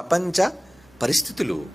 ప్రపంచ పరిస్థితులు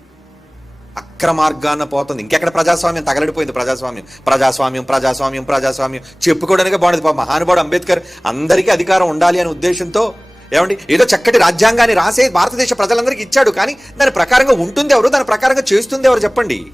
అక్రమార్గాన పోతుంది. ఇంకెక్కడ ప్రజాస్వామ్యం? తగలడిపోయింది ప్రజాస్వామ్యం. ప్రజాస్వామ్యం ప్రజాస్వామ్యం ప్రజాస్వామ్యం. చెప్పుకోవడానికి బాగుండదు పాపం. మహానుభావుడు అంబేద్కర్ అందరికీ అధికారం ఉండాలి అనే ఉద్దేశంతో ఏమండి ఏదో చక్కటి రాజ్యాంగాన్ని రాసే భారతదేశ ప్రజలందరికీ ఇచ్చాడు. కానీ దాని ప్రకారంగా ఉంటుంది ఎవరు? దాని ప్రకారంగా చేస్తుంది ఎవరు చెప్పండి?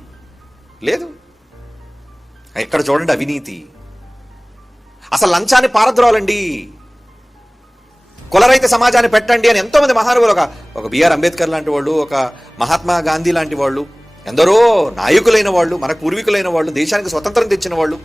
లేదు. ఇక్కడ చూడండి అవినీతి. అసలు లంచాన్ని పారద్రోలండి. కులరైత సమాజాన్ని పెట్టండి అని ఎంతోమంది మహానుభులు ఒక ఒక బిఆర్ అంబేద్కర్ లాంటి వాళ్ళు ఒక మహాత్మా గాంధీ లాంటి వాళ్ళు ఎందరో నాయకులైన వాళ్ళు మన పూర్వీకులైన వాళ్ళు దేశానికి స్వతంత్రం తెచ్చిన వాళ్ళు.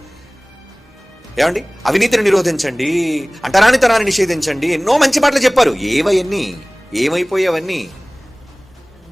ఏమండి? అవినీతిని నిరోధించండి అంటరానితనాన్ని నిషేధించండి ఎన్నో మంచి మాటలు చెప్పారు. ఏవన్నీ ఏమైపోయేవన్నీ?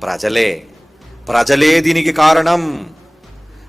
ప్రజలే. ప్రజలే దీనికి కారణం.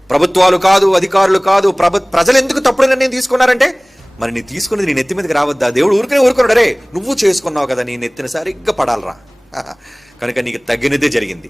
ప్రభుత్వాలు కాదు అధికారులు కాదు ప్రభు ప్రజలు ఎందుకు తప్పుడు నిర్ణయం తీసుకున్నారంటే మరి నీ తీసుకున్నది నీ నెత్తి మీదకి రావద్దా? దేవుడు ఊరికనే ఊరుకున్నాడు. అరే నువ్వు చేసుకున్నావు కదా నీ నెత్తిన సరిగ్గా పడాలరా. కనుక నీకు తగినదే జరిగింది.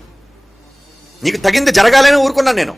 నీకు తగింది జరగాలని ఊరుకున్నాను నేను.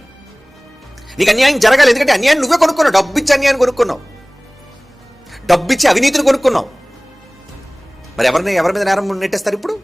నీకు అన్యాయం జరగాలి ఎందుకంటే అన్యాయం నువ్వే కొనుక్కున్నావు. డబ్బు ఇచ్చి అన్యాయాన్ని కొనుక్కున్నావు. డబ్బు ఇచ్చి అవినీతిని కొనుక్కున్నావు. మరి ఎవరిని ఎవరి మీద నేరం నెట్టేస్తారు ఇప్పుడు?